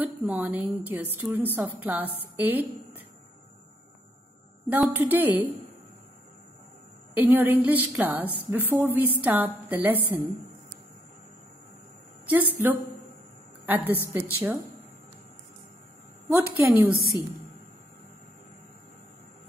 Good morning, dear students of class 8th. Now, today, in your English class, before we start the lesson, just look at this picture. What can you see?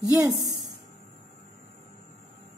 Yes,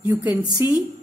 you can see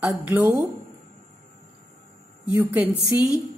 a globe. You can see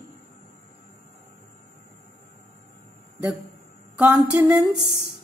continents,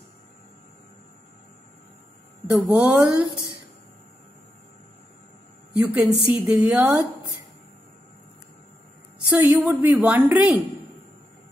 the world, you can see the earth. So you would be wondering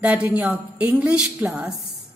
that in your English class,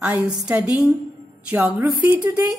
are you studying geography today?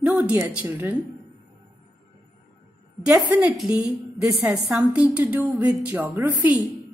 No, dear children. Definitely, this has something to do with geography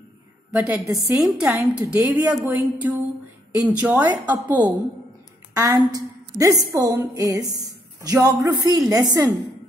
but at the same time, today we are going to enjoy a poem and this poem is Geography Lesson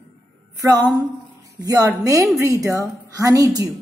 from your main reader, Honeydew.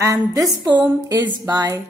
And this poem is by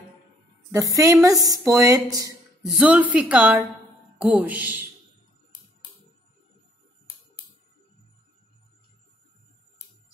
the famous poet Zulfikar Ghosh.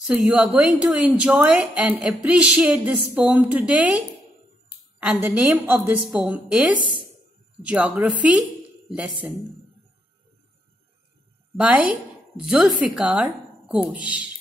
So you are going to enjoy and appreciate this poem today. And the name of this poem is Geography Lesson by Zulfikar Ghosh.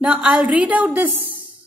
Now I'll read out this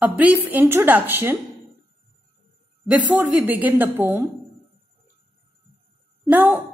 a brief introduction before we begin the poem. Now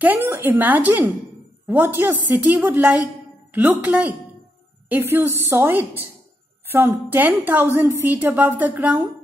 can you imagine what your city would like look like if you saw it from 10,000 feet above the ground?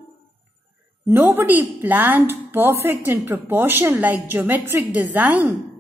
Nobody planned perfect in proportion like geometric design.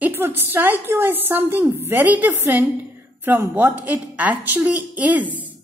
It would strike you as something very different from what it actually is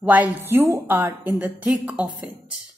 while you are in the thick of it.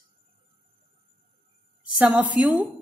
Some of you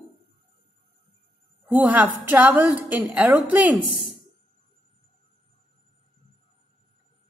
who have traveled in aeroplanes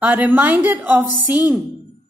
are reminded of scene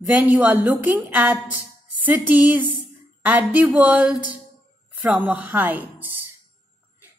when you are looking at cities at the world from a height.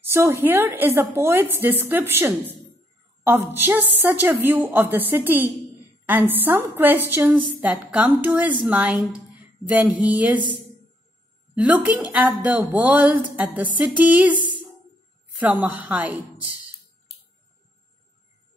So here is the poet's description of just such a view of the city and some questions that come to his mind when he is looking at the world, at the cities from a height.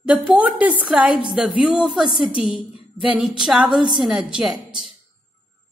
The poet describes the view of a city when he travels in a jet.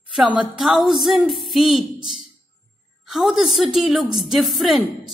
From a thousand feet, how the city looks different.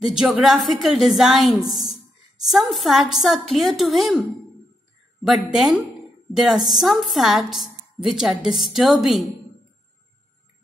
The geographical designs, some facts are clear to him. But then there are some facts which are disturbing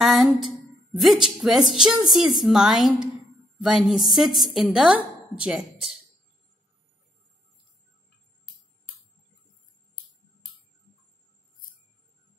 and which questions his mind when he sits in the jet.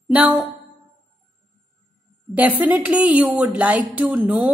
Now, definitely you would like to know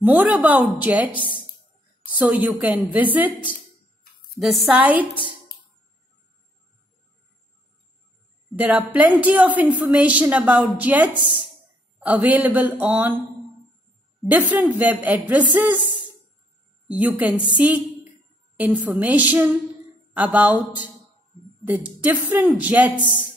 more about jets, so you can visit the site. There are plenty of information about jets available on different web addresses. You can seek information about the different jets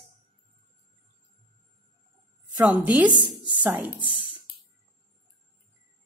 from these sites.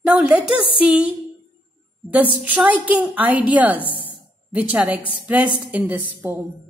Now let us see the striking ideas which are expressed in this poem.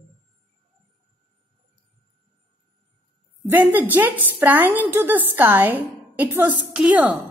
When the jet sprang into the sky, it was clear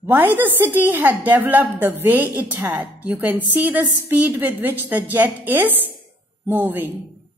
why the city had developed the way it had. You can see the speed with which the jet is moving.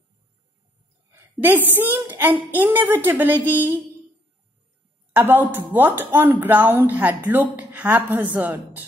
There seemed an inevitability about what on ground had looked haphazard,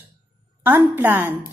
unplanned,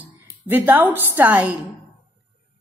without style,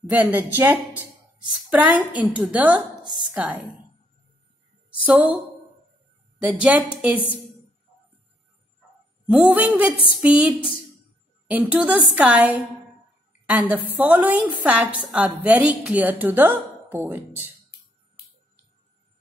when the jet sprang into the sky. So the jet is moving with speed into the sky and the following facts are very clear to the poet.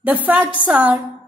The facts are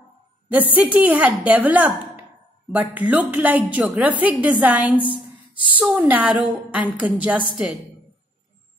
the city had developed but looked like geographic designs so narrow and congested.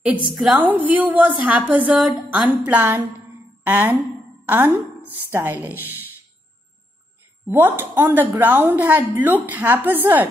Its ground view was haphazard, unplanned and unstylish. What on the ground had looked haphazard,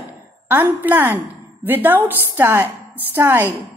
unplanned, without style,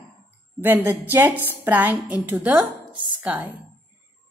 when the jet sprang into the sky.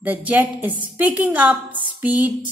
The jet is picking up speed.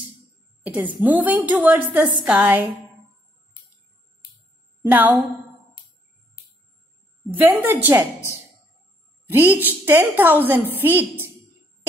It is moving towards the sky. Now, when the jet reached 10,000 feet,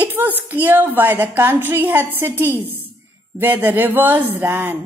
it was clear why the country had cities where the rivers ran.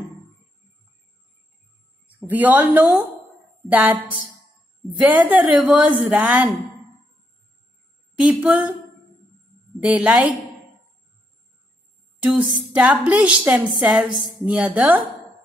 We all know that where the rivers ran, people, they like to establish themselves near the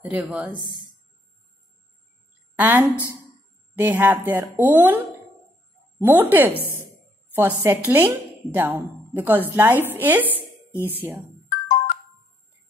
rivers. And they have their own motives for settling down because life is easier.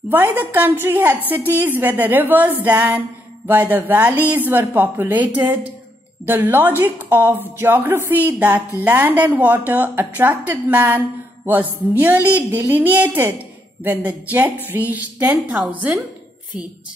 Why the country had cities where the rivers ran, why the valleys were populated, the logic of geography that land and water attracted man was nearly delineated when the jet reached 10,000 feet.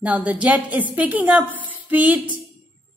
Now the jet is picking up speed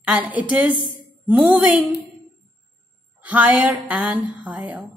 and it is moving higher and higher.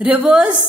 Rivers,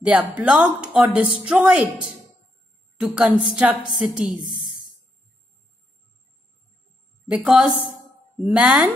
they are blocked or destroyed to construct cities because man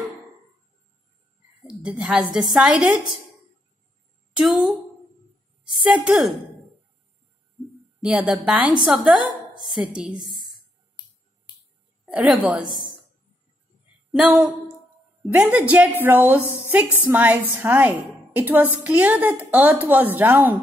has decided to settle near the banks of the cities, rivers. Now, when the jet rose six miles high, it was clear that earth was round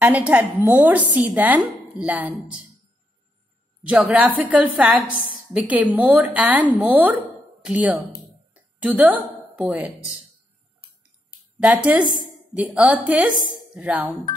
and it had more sea than land. Geographical facts became more and more clear to the poet. That is, the earth is round.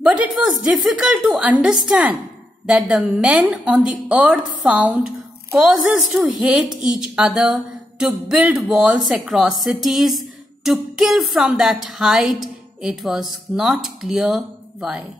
But it was difficult to understand that the men on the earth found causes to hate each other, to build walls across cities, to kill from that height. It was not clear why.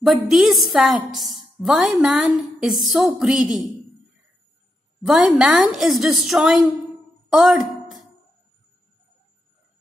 But these facts why man is so greedy? Why man is destroying earth?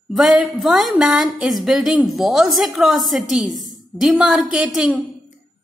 Why, why man is building walls across cities, demarcating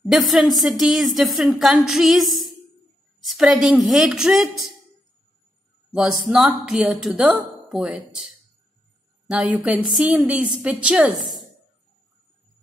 different cities, different countries, spreading hatred was not clear to the poet. Now you can see in these pictures,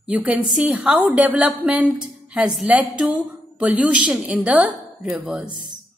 you can see how development has led to pollution in the rivers.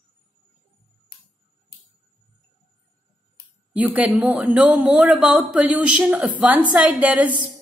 You can mo know more about pollution. If one side there is,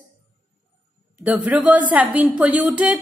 the rivers have been polluted.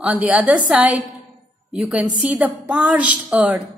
On the other side, you can see the parched earth,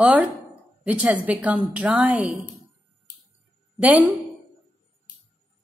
earth which has become dry. Then,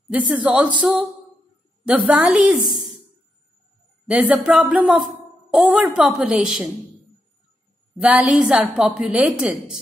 this is also the valleys. There's a problem of Overpopulation. Valleys are populated.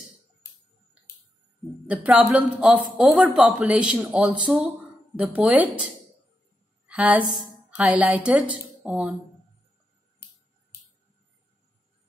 The problem of overpopulation also the poet has highlighted on.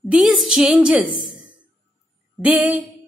These changes, they,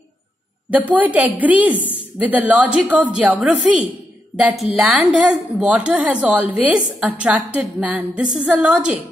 the poet agrees with the logic of geography that land has, water has always attracted man. This is a logic.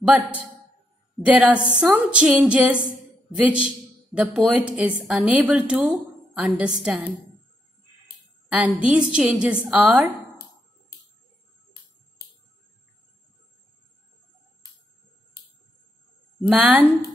But there are some changes which the poet is unable to understand. And these changes are man,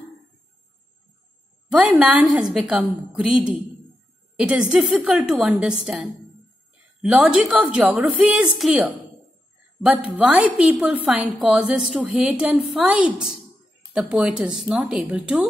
why man has become greedy. It is difficult to understand. Logic of geography is clear. But why people find causes to hate and fight, the poet is not able to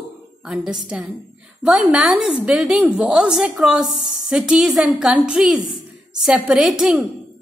understand why man is building walls across cities and countries, separating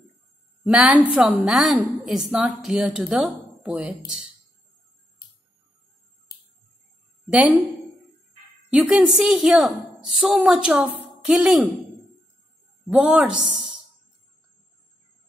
man from man is not clear to the poet. Then you can see here so much of killing, wars,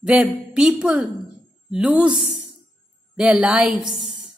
where people lose their lives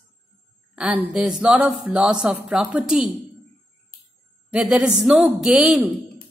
and there's a lot of loss of property where there is no gain,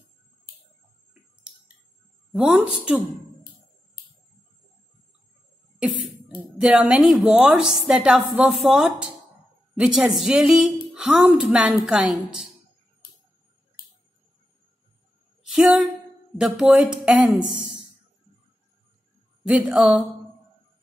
wants to, if there are many wars that have, were fought, which has really harmed mankind. Here the poet ends with a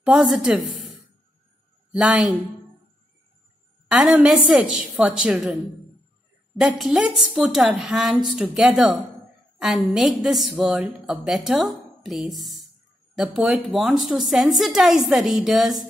positive line and a message for children that let's put our hands together and make this world a better place. The poet wants to sensitize the readers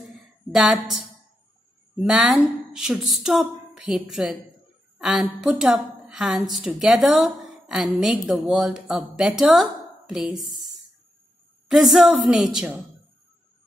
that man should stop hatred and put up hands together and make the world a better place. Preserve nature,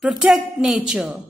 protect nature,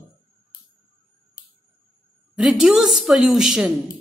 reduce pollution,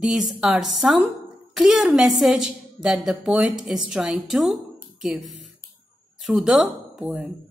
these are some clear message that the poet is trying to give through the poem.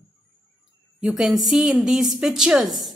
You can see in these pictures,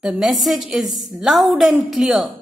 the message is loud and clear.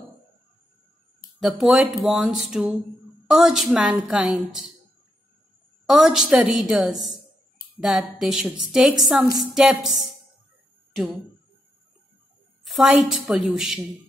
The poet wants to urge mankind, urge the readers that they should take some steps to fight pollution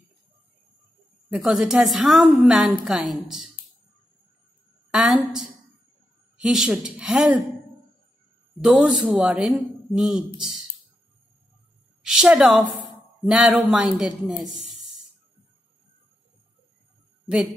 because it has harmed mankind. And he should help those who are in need. Shed off narrow mindedness. With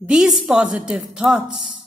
these positive thoughts,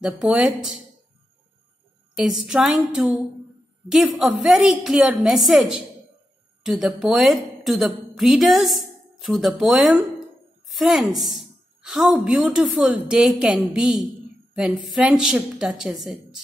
the poet is trying to give a very clear message to the poet, to the readers through the poem, Friends, how beautiful day can be when friendship touches it.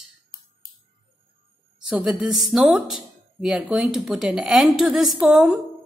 So with this note, we are going to put an end to this poem.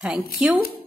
Thank you.